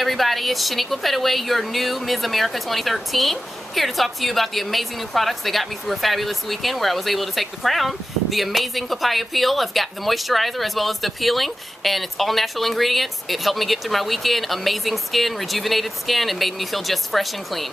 everybody, it's Chiniqua Pettaway, your new Ms. America 2013. Here to talk to you about the amazing new products that got me through a fabulous weekend where I was able to take the crown. The amazing papaya peel, I've got the moisturizer as well as the peeling, and it's all natural ingredients. It helped me get through my weekend, amazing skin, rejuvenated skin, and made me feel just fresh and clean.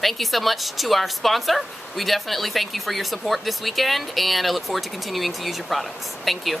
Thank you so much to our sponsor. We definitely thank you for your support this weekend, and I look forward to continuing to use your products. Thank you.